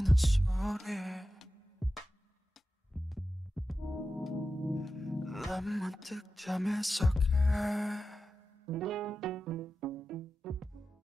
가시는 소리 난 문득 잠에서 깨.